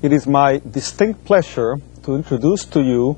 It is my distinct pleasure to introduce to you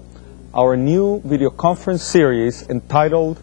our new video conference series entitled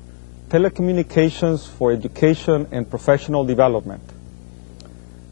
Telecommunications for Education and Professional Development.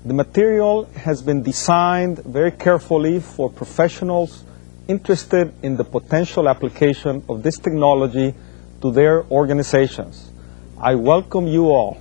The material has been designed very carefully for professionals interested in the potential application of this technology to their organizations. I welcome you all.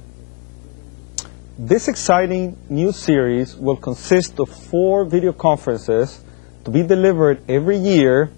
This exciting new series will consist of four video conferences to be delivered every year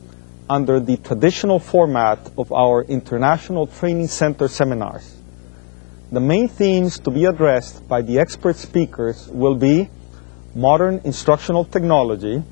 under the traditional format of our International Training Center seminars. The main themes to be addressed by the expert speakers will be modern instructional technology,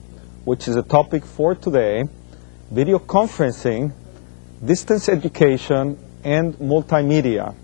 which is a topic for today, video conferencing, distance education, and multimedia.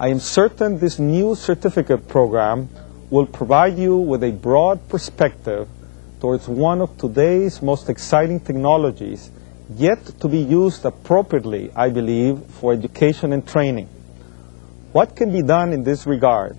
I am certain this new certificate program will provide you with a broad perspective towards one of today's most exciting technologies, yet to be used appropriately, I believe, for education and training. What can be done in this regard?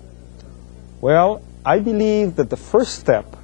Well, I believe that the first step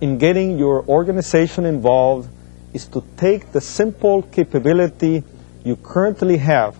in getting your organization involved is to take the simple capability you currently have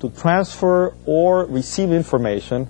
to transfer or receive information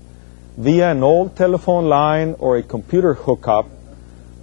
via an old telephone line or a computer hookup,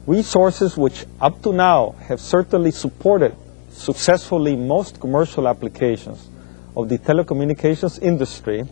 resources which up to now have certainly supported successfully most commercial applications of the telecommunications industry,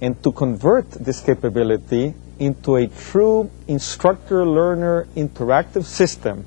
and to convert this capability into a true instructor-learner interactive system,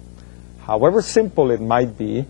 however simple it might be,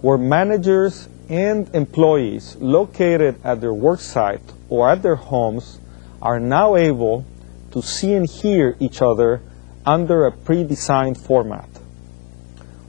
where managers and employees located at their work site or at their homes are now able to see and hear each other under a pre-designed format.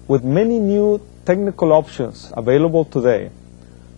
With many new technical options available today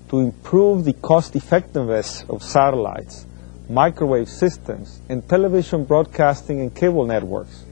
to improve the cost effectiveness of satellites, microwave systems, and television broadcasting and cable networks,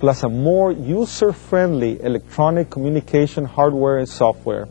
plus a more user-friendly electronic communication hardware and software,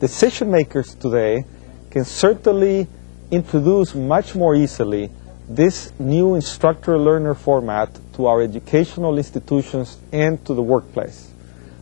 decision makers today can certainly introduce much more easily this new instructor-learner format to our educational institutions and to the workplace.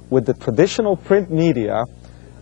With the traditional print media,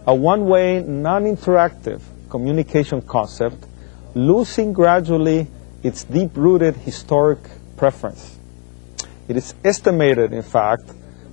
a one-way, non-interactive communication concept losing gradually its deep-rooted historic preference. It is estimated, in fact,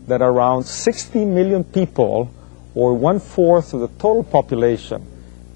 that around 60 million people or one-fourth of the total population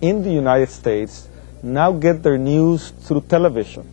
in the United States now get their news through television.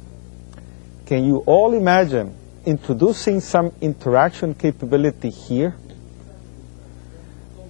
Can you all imagine introducing some interaction capability here?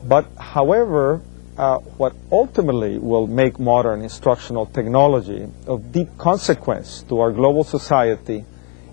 But however, uh, what ultimately will make modern instructional technology of deep consequence to our global society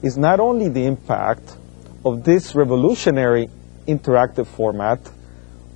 is not only the impact of this revolutionary interactive format,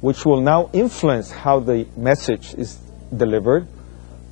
which will now influence how the message is delivered,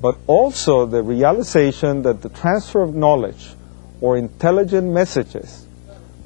but also the realization that the transfer of knowledge or intelligent messages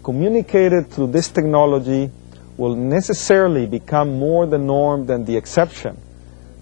communicated through this technology will necessarily become more the norm than the exception,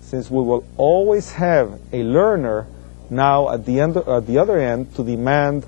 since we will always have a learner now at the, end, at the other end to demand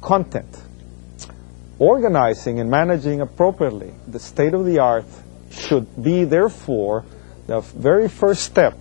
content. Organizing and managing appropriately the state-of-the-art should be, therefore, the very first step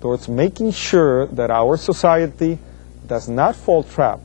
towards making sure that our society does not fall trap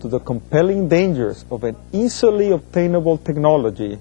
to the compelling dangers of an easily obtainable technology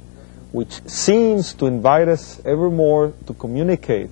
which seems to invite us ever more to communicate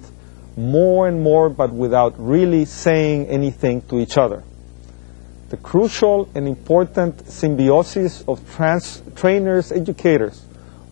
more and more but without really saying anything to each other. The crucial and important symbiosis of trans trainers, educators,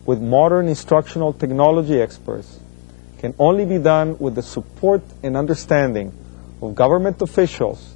with modern instructional technology experts can only be done with the support and understanding of government officials,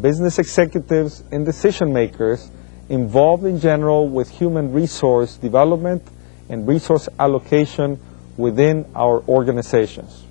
business executives, and decision makers involved in general with human resource development and resource allocation within our organizations.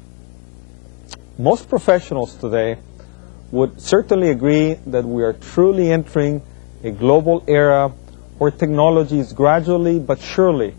Most professionals today would certainly agree that we are truly entering a global era where technology is gradually but surely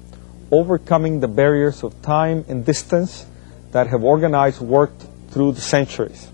overcoming the barriers of time and distance that have organized work through the centuries.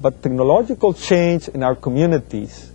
But technological change in our communities,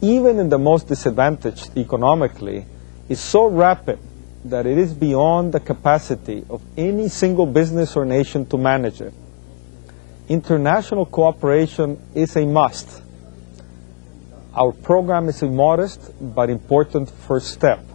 even in the most disadvantaged economically, is so rapid that it is beyond the capacity of any single business or nation to manage it. International cooperation is a must. Our program is a modest but important first step.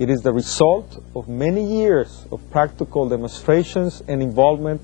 It is the result of many years of practical demonstrations and involvement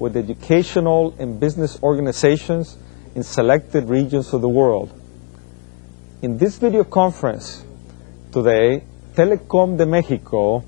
with educational and business organizations in selected regions of the world. In this video conference today, Telecom de Mexico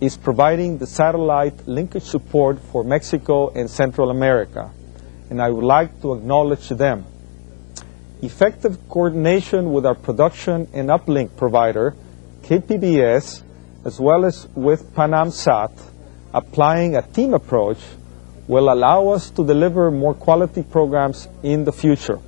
is providing the satellite linkage support for Mexico and Central America, and I would like to acknowledge them. Effective coordination with our production and uplink provider, KPBS, as well as with PanamSat, applying a team approach will allow us to deliver more quality programs in the future.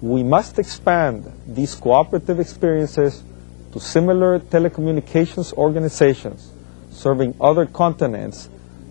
We must expand these cooperative experiences to similar telecommunications organizations serving other continents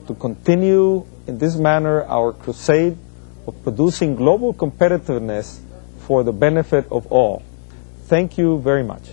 to continue in this manner our crusade of producing global competitiveness for the benefit of all. Thank you very much.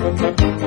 Thank you.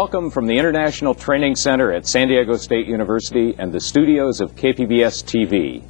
Welcome from the International Training Center at San Diego State University and the studios of KPBS TV.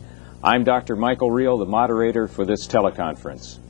I'm Dr. Michael Real, the moderator for this teleconference.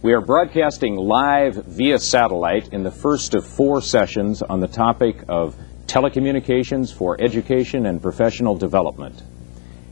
We are broadcasting live via satellite in the first of four sessions on the topic of telecommunications for education and professional development.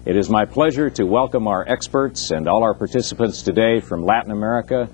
It is my pleasure to welcome our experts and all our participants today from Latin America,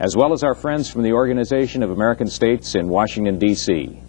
as well as our friends from the Organization of American States in Washington, D.C.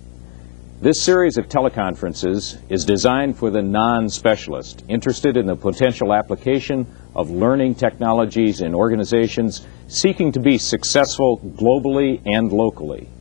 This series of teleconferences is designed for the non-specialist interested in the potential application of learning technologies in organizations seeking to be successful globally and locally.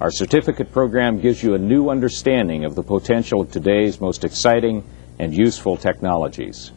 Our certificate program gives you a new understanding of the potential of today's most exciting and useful technologies.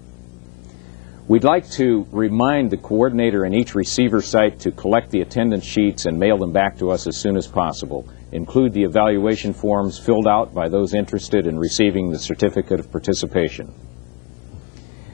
We'd like to remind the coordinator in each receiver site to collect the attendance sheets and mail them back to us as soon as possible include the evaluation forms filled out by those interested in receiving the certificate of participation.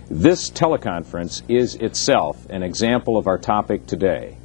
This teleconference is itself an example of our topic today,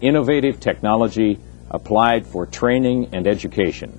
innovative technology applied for training and education.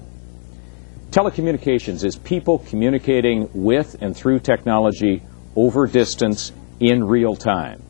Telecommunications is people communicating with and through technology over distance in real time.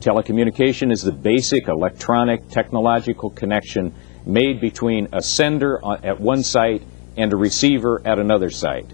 Telecommunication is the basic electronic technological connection made between a sender at one site and a receiver at another site.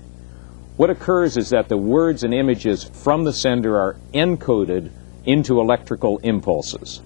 What occurs is that the words and images from the sender are encoded into electrical impulses.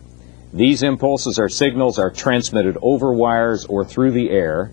These impulses or signals are transmitted over wires or through the air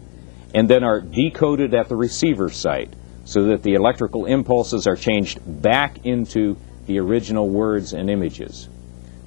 and then are decoded at the receiver site so that the electrical impulses are changed back into the original words and images.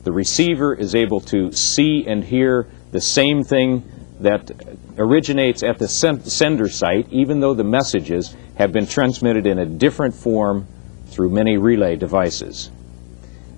The receiver is able to see and hear the same thing that originates at the sender site, even though the messages have been transmitted in a different form through many relay devices.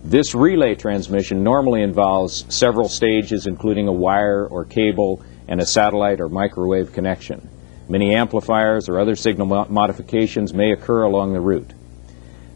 This relay transmission normally involves several stages, including a wire or cable and a satellite or microwave connection. Many amplifiers or other signal mo modifications may occur along the route.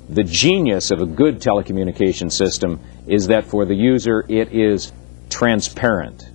The genius of a good telecommunication system is that for the user it is transparent.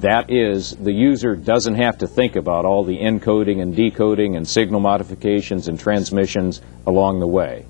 That is, the user doesn't have to think about all the encoding and decoding and signal modifications and transmissions along the way.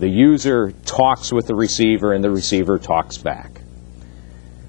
The user talks with the receiver and the receiver talks back.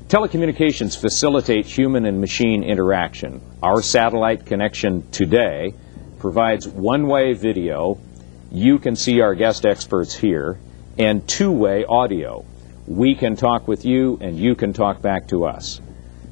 Telecommunications facilitate human and machine interaction. Our satellite connection today provides one-way video, you can see our guest experts here, and two-way audio. We can talk with you and you can talk back to us.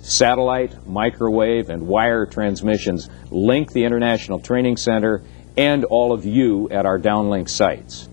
Satellite, microwave, and wire transmissions link the International Training Center and all of you at our downlink sites.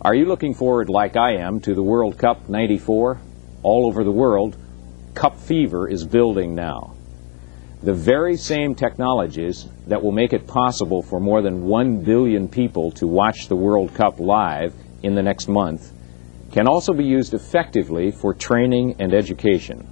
Are you looking forward, like I am, to the World Cup 94? All over the world, Cup fever is building now. the very same technologies that will make it possible for more than 1 billion people to watch the World Cup live in the next month can also be used effectively for training and education.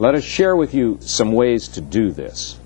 Let us share with you some ways to do this.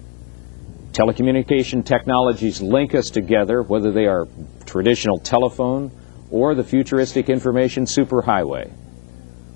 Telecommunication technologies link us together, whether they are traditional telephone or the futuristic information superhighway,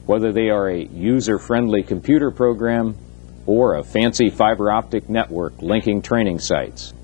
whether they are a user-friendly computer program or a fancy fiber optic network linking training sites,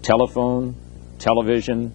telephone, television,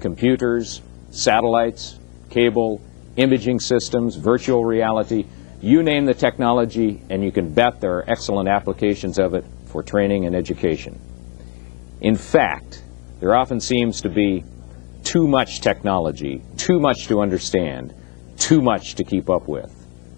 computers, satellites, cable, imaging systems, virtual reality, you name the technology and you can bet there are excellent applications of it for training and education. In fact, there often seems to be too much technology, too much to understand, too much to keep up with.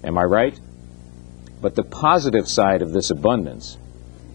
Am I right? But the positive side of this abundance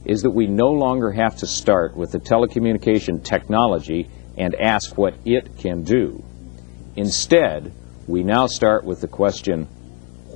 is that we no longer have to start with the telecommunication technology and ask what it can do. Instead, we now start with the question,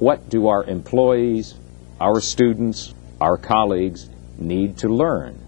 what do our employees, our students, our colleagues need to learn?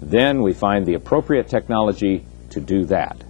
Then we find the appropriate technology to do that.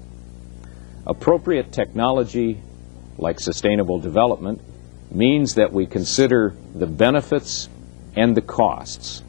Appropriate technology, like sustainable development, means that we consider the benefits and the costs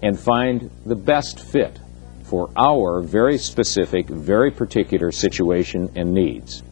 and find the best fit for our very specific, very particular situation and needs.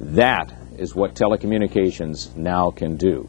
That is what telecommunications now can do.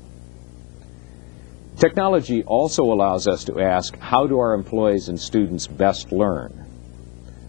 Technology also allows us to ask, how do our employees and students best learn?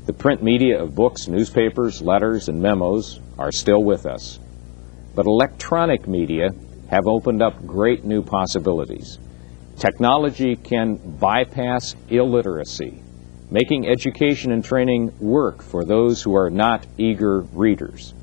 The print media of books, newspapers, letters, and memos are still with us. But electronic media have opened up great new possibilities. Technology can bypass illiteracy, making education and training work for those who are not eager readers.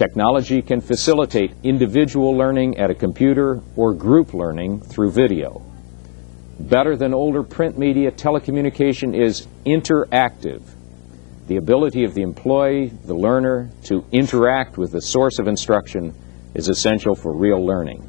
Technology can facilitate individual learning at a computer or group learning through video. Better than older print media, telecommunication is interactive. The ability of the employee, the learner, to interact with the source of instruction is essential for real learning.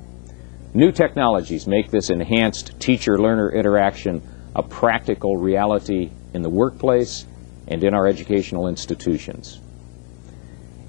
New technologies make this enhanced teacher-learner interaction a practical reality in the workplace and in our educational institutions.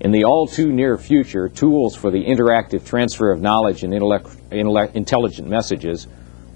In the all too near future, tools for the interactive transfer of knowledge and intelligent messages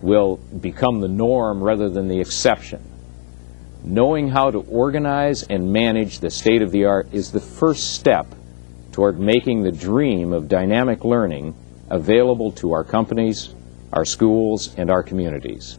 will become the norm rather than the exception. Knowing how to organize and manage the state of the art is the first step toward making the dream of dynamic learning available to our companies, our schools, and our communities.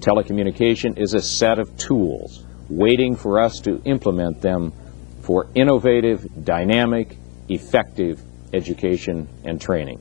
Telecommunication is a set of tools waiting for us to implement them for innovative, dynamic, effective education and training.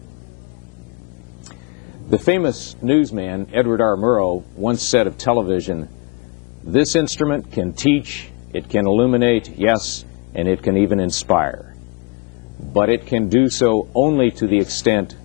The famous newsman Edward R. Murrow once said of television, this instrument can teach, it can illuminate, yes, and it can even inspire. But it can do so only to the extent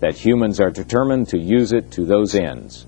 that humans are determined to use it to those ends.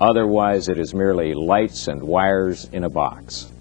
Otherwise, it is merely lights and wires in a box.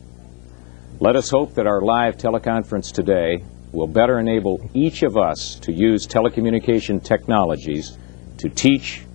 Let us hope that our live teleconference today will better enable each of us to use telecommunication technologies to teach,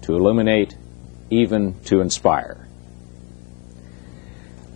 to illuminate, even to inspire.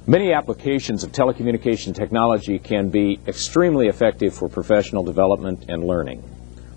Many applications of telecommunication technology can be extremely effective for professional development and learning.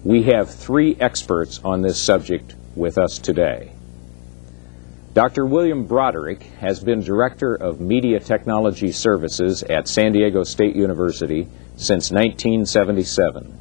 We have three experts on this subject with us today. Dr. William Broderick has been Director of Media Technology Services at San Diego State University since 1977.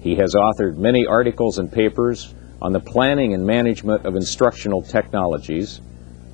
He has authored many articles and papers on the planning and management of instructional technologies,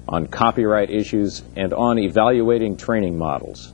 on copyright issues, and on evaluating training models.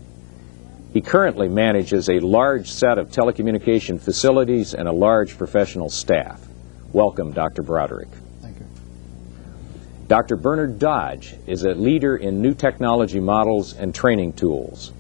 He currently manages a large set of telecommunication facilities and a large professional staff. Welcome, Dr. Broderick. Dr. Bernard Dodge is a leader in new technology models and training tools.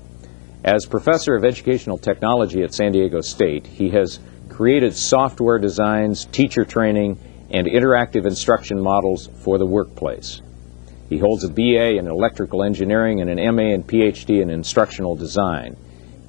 As professor of educational technology at San Diego State, he has created software designs, teacher training, and interactive instruction models for the workplace. He holds a BA in electrical engineering and an MA and PhD in instructional design.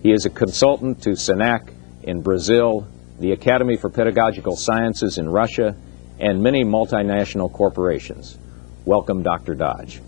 He is a consultant to SENAC in Brazil, the Academy for Pedagogical Sciences in Russia, and many multinational corporations. Welcome, Dr. Dodge.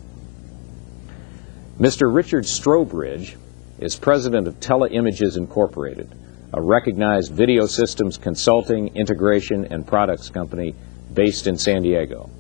Mr. Richard Strobridge is president of Teleimages Incorporated, a recognized video systems consulting, integration, and products company based in San Diego.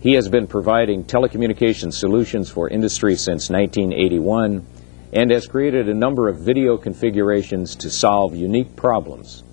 He has been providing telecommunications solutions for industry since 1981 and has created a number of video configurations to solve unique problems.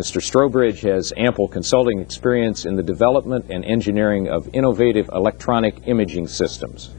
Mr. Strobridge has ample consulting experience in the development and engineering of innovative electronic imaging systems.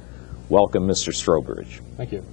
Welcome, Mr. Strobridge. Thank you.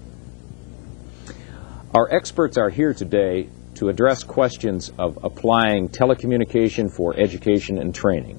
Our experts are here today to address questions of applying telecommunication for education and training.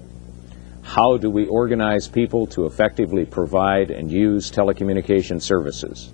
How do we organize people to effectively provide and use telecommunication services?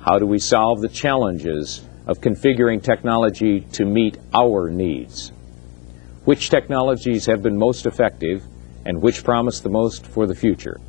How do we solve the challenges of configuring technology to meet our needs? Which technologies have been most effective and which promise the most for the future?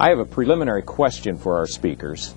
I have a preliminary question for our speakers.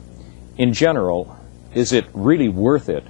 In general, is it really worth it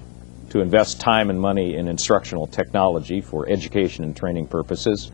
to invest time and money in instructional technology for education and training purposes?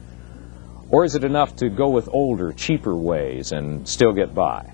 Or is it enough to go with older, cheaper ways and still get by?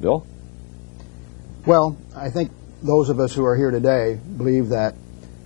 Bill? Well, I think those of us who are here today believe that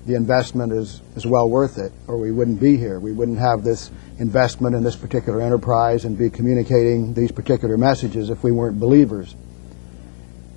the investment is, is well worth it, or we wouldn't be here. We wouldn't have this investment in this particular enterprise and be communicating these particular messages if we weren't believers.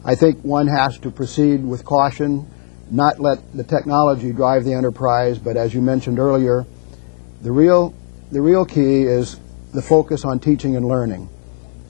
I think one has to proceed with caution, not let the technology drive the enterprise, but as you mentioned earlier, the real, the real key is the focus on teaching and learning.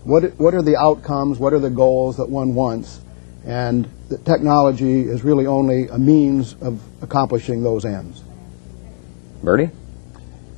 What, what are the outcomes? What are the goals that one wants? And the technology is really only a means of accomplishing those ends. Bernie?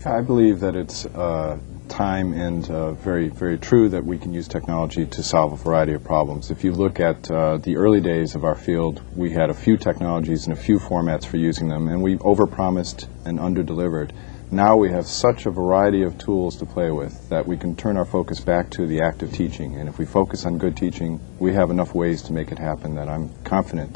I believe that it's uh, time and uh, very, very true that we can use technology to solve a variety of problems. If you look at uh, the early days of our field, we had a few technologies and a few formats for using them, and we overpromised and underdelivered. Now we have such a variety of tools to play with that we can turn our focus back to the act of teaching. And if we focus on good teaching, we have enough ways to make it happen that I'm confident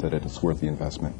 that it is worth the investment.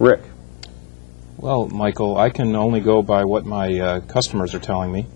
Rick? Well, Michael, I can only go by what my uh, customers are telling me,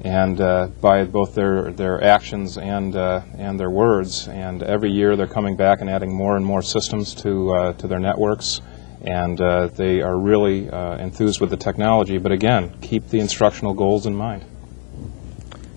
and uh, by both their their actions and uh, and their words. And every year they're coming back and adding more and more systems to uh, to their networks, and uh, they are really uh, enthused with the technology. But again, keep the instructional goals in mind.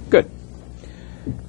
Good.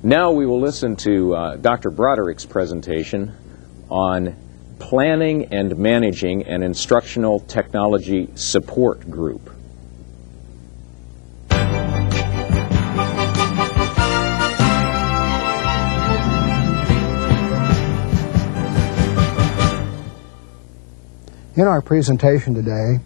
Now we will listen to Dr. Broderick's presentation on planning and managing an instructional technology support group. In our presentation today,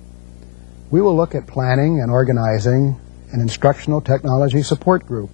we will look at planning and organizing an instructional technology support group.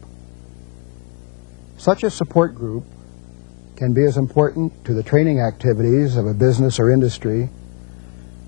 Such a support group can be as important to the training activities of a business or industry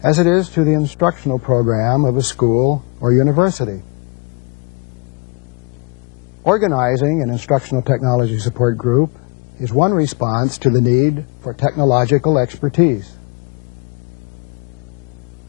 as it is to the instructional program of a school or university. Organizing an instructional technology support group is one response to the need for technological expertise.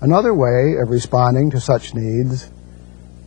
Another way of responding to such needs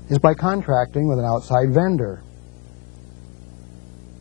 is by contracting with an outside vendor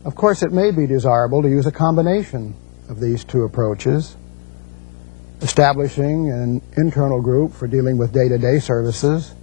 of course, it may be desirable to use a combination of these two approaches, establishing an internal group for dealing with day-to-day -day services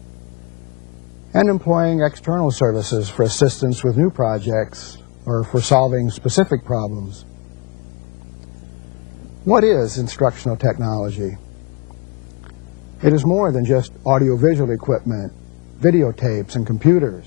and employing external services for assistance with new projects or for solving specific problems. What is instructional technology? It is more than just audiovisual equipment, videotapes, and computers.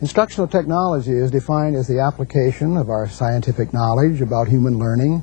Instructional technology is defined as the application of our scientific knowledge about human learning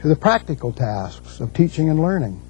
to the practical tasks of teaching and learning.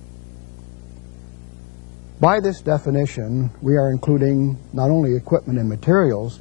By this definition, we are including not only equipment and materials,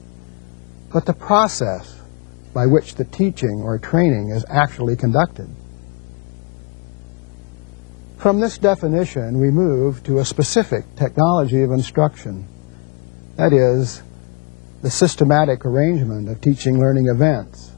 but the process by which the teaching or training is actually conducted. From this definition, we move to a specific technology of instruction, that is, the systematic arrangement of teaching learning events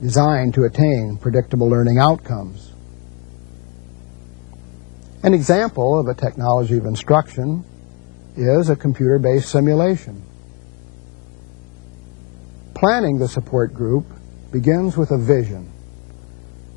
designed to attain predictable learning outcomes. An example of a technology of instruction is a computer-based simulation. Planning the support group begins with a vision,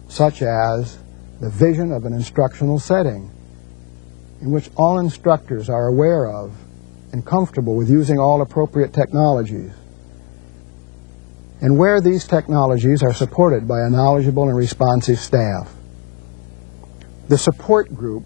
such as the vision of an instructional setting in which all instructors are aware of and comfortable with using all appropriate technologies, and where these technologies are supported by a knowledgeable and responsive staff. The support group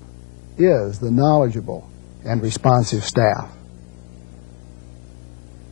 is the knowledgeable and responsive staff.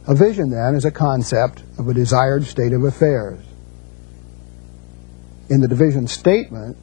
A vision, then, is a concept of a desired state of affairs. In the division statement,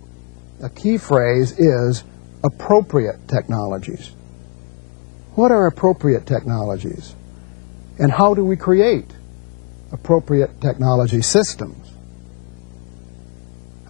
a key phrase is appropriate technologies. What are appropriate technologies? And how do we create appropriate technology systems?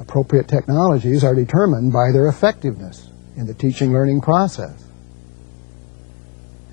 Appropriate technologies are determined by their effectiveness in the teaching learning process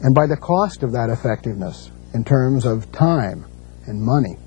and by the cost of that effectiveness in terms of time and money.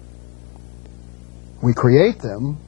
We create them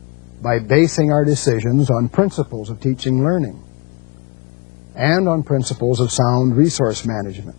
by basing our decisions on principles of teaching learning and on principles of sound resource management.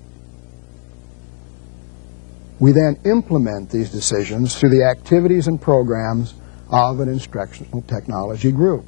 We then implement these decisions through the activities and programs of an instructional technology group.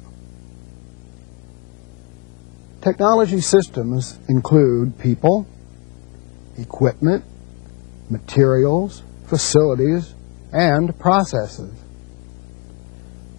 Technology systems include people, equipment, materials, facilities, and processes.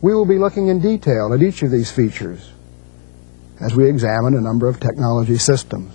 We will be looking in detail at each of these features as we examine a number of technology systems.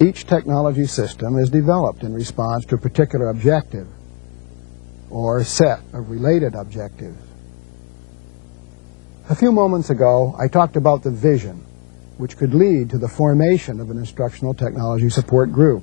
Each technology system is developed in response to a particular objective or set of related objectives. A few moments ago, I talked about the vision, which could lead to the formation of an instructional technology support group.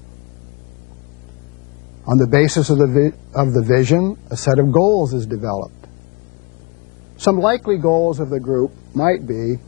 On the basis of the, of the vision, a set of goals is developed. Some likely goals of the group might be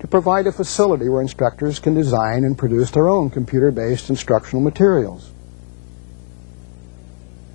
to provide a facility where instructors can design and produce their own computer-based instructional materials,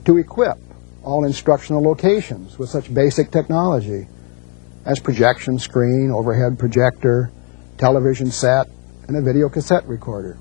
to equip all instructional locations with such basic technology as projection screen, overhead projector, television set, and a video cassette recorder.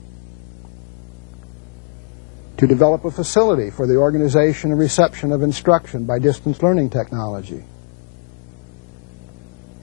To develop a facility for the organization and reception of instruction by distance learning technology,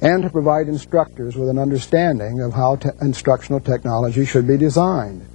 and to provide instructors with an understanding of how te instructional technology should be designed,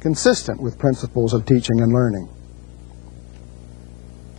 consistent with principles of teaching and learning.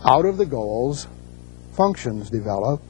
Out of the goals, functions develop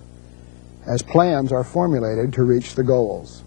as plans are formulated to reach the goals.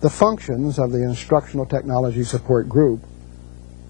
The functions of the Instructional Technology Support Group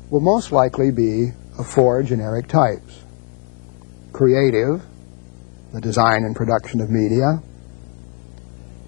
will most likely be of four generic types. Creative, the design and production of media.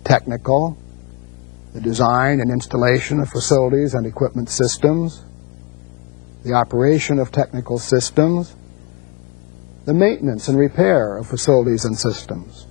Technical, the design and installation of facilities and equipment systems. The operation of technical systems. The maintenance and repair of facilities and systems.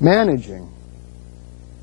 Managing,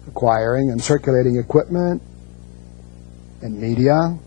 acquiring and circulating equipment and media,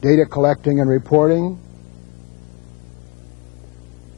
data collecting and reporting,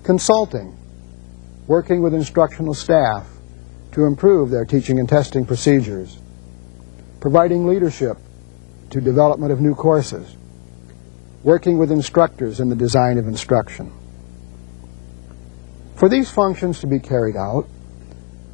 consulting, working with instructional staff to improve their teaching and testing procedures, providing leadership to development of new courses, working with instructors in the design of instruction. For these functions to be carried out,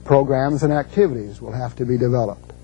programs and activities will have to be developed.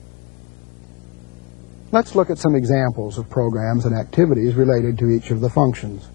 Let's look at some examples of programs and activities related to each of the functions.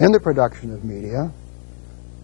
In the production of media,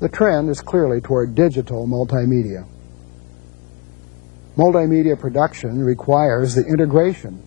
the trend is clearly toward digital multimedia. Multimedia production requires the integration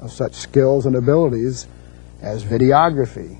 of such skills and abilities as videography,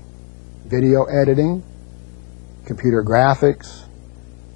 video editing, computer graphics,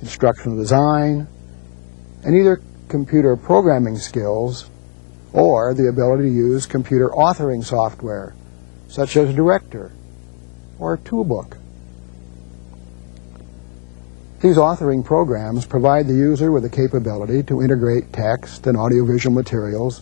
instructional design, and either computer programming skills or the ability to use computer authoring software, such as Director or Toolbook. These authoring programs provide the user with the capability to integrate text and audiovisual materials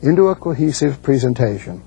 into a cohesive presentation.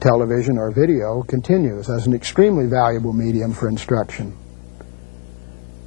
Television or video continues as an extremely valuable medium for instruction.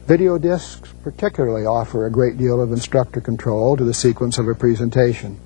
Video discs particularly offer a great deal of instructor control to the sequence of a presentation.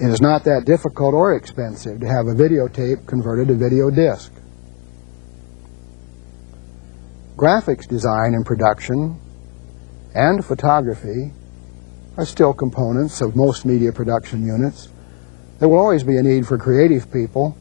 It is not that difficult or expensive to have a videotape converted to video disc. Graphics design and production and photography are still components of most media production units. There will always be a need for creative people,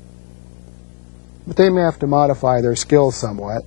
but they may have to modify their skills somewhat.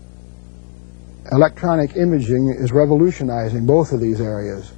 Electronic imaging is revolutionizing both of these areas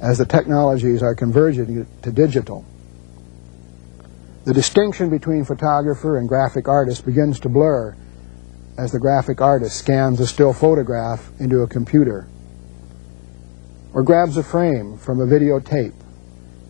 as the technologies are converging to digital. The distinction between photographer and graphic artist begins to blur as the graphic artist scans a still photograph into a computer or grabs a frame from a videotape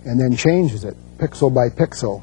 and then changes it pixel by pixel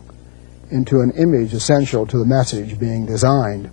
into an image essential to the message being designed.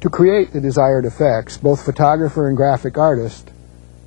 To create the desired effects, both photographer and graphic artist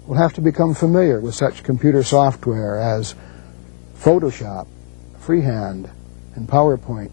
will have to become familiar with such computer software as Photoshop, Freehand, and PowerPoint.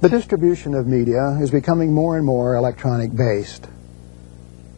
The distribution of media is becoming more and more electronic based.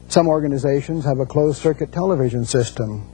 Some organizations have a closed circuit television system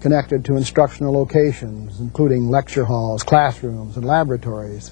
connected to instructional locations, including lecture halls, classrooms, and laboratories.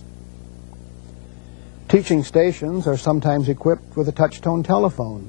Teaching stations are sometimes equipped with a touch-tone telephone,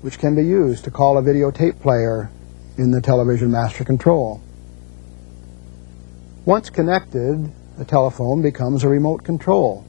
which can be used to call a videotape player in the television master control. Once connected, the telephone becomes a remote control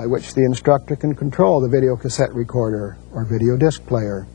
by which the instructor can control the video cassette recorder or video disc player.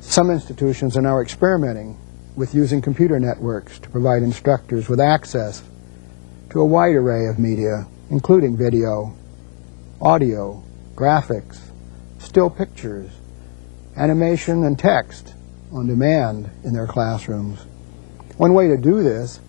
Some institutions are now experimenting with using computer networks to provide instructors with access to a wide array of media, including video, audio, graphics, still pictures, animation, and text on demand in their classrooms. One way to do this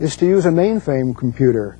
is to use a mainframe computer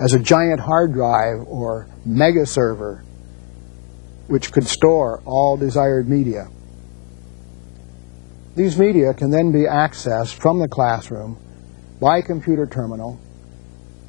as a giant hard drive or mega server which could store all desired media. These media can then be accessed from the classroom by computer terminal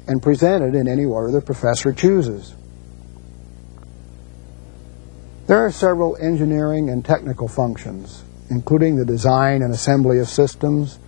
and presented in any order the professor chooses. There are several engineering and technical functions, including the design and assembly of systems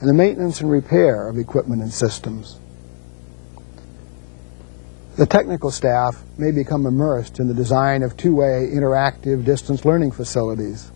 and the maintenance and repair of equipment and systems. The technical staff may become immersed in the design of two-way interactive distance learning facilities.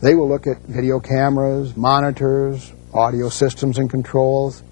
They will look at video cameras, monitors, audio systems and controls,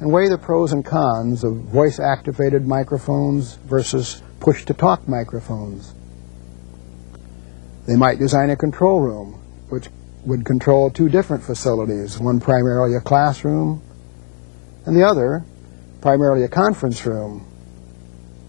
and weigh the pros and cons of voice-activated microphones versus push-to-talk microphones. They might design a control room, which would control two different facilities, one primarily a classroom, and the other primarily a conference room,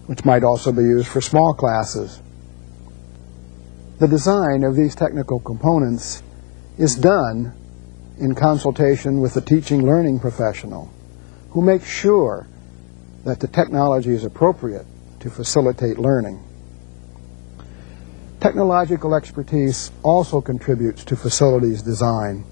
which might also be used for small classes. The design of these technical components is done in consultation with the teaching learning professional who makes sure that the technology is appropriate to facilitate learning. Technological expertise also contributes to facilities design.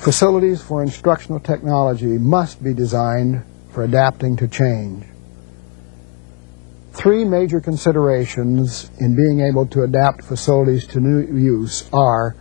Facilities for instructional technology must be designed for adapting to change. Three major considerations in being able to adapt facilities to new use are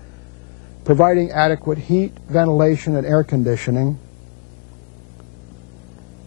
providing adequate heat, ventilation, and air conditioning,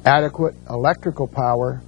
adequate electrical power,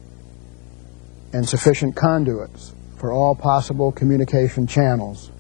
and sufficient conduits for all possible communication channels.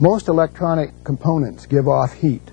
Most electronic components give off heat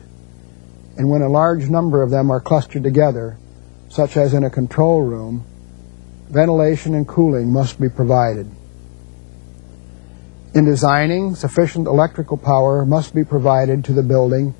and when a large number of them are clustered together, such as in a control room, ventilation and cooling must be provided. In designing, sufficient electrical power must be provided to the building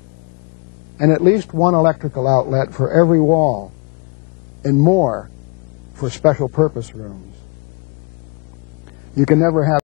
and at least one electrical outlet for every wall and more for special purpose rooms. You can never have